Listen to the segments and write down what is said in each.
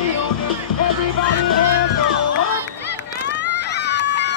Everybody hands up.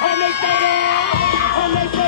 And they say that. And they stay